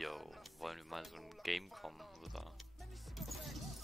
Yo, wollen wir mal so ein Game kommen, oder?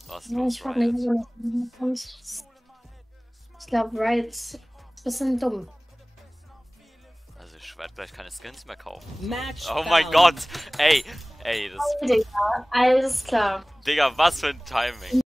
Was Ja, ich frag mich, wo du kommst. Ich glaube, Riot ist ein bisschen dumm. Also ich werde gleich keine Skins mehr kaufen. Match Oh mein. Gott! Ey, ey, das... Digga, alles klar. Digga, was für ein Timing.